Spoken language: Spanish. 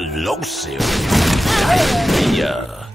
explosive diarrhea.